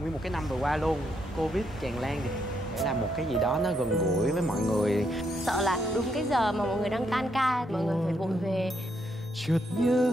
nguyên một cái năm vừa qua luôn. Covid tràn lan thì phải làm một cái gì đó nó gần gũi với mọi người. Sợ là đúng cái giờ mà mọi người đang tan ca mọi người phải vội về. Chợt nhớ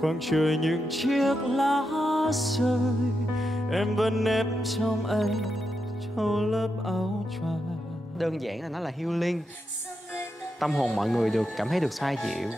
khoảng trời những chiếc lá rơi em vẫn nếp trong anh trong lớp áo choàng. Đơn giản là nó là healing. Tâm hồn mọi người được cảm thấy được xoa dịu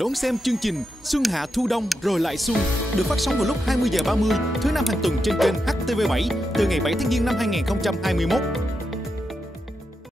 Đón xem chương trình Xuân Hạ Thu Đông rồi lại xuân, được phát sóng vào lúc 20 giờ 30 thứ năm hàng tuần trên kênh HTV7 từ ngày 7 tháng Giêng năm 2021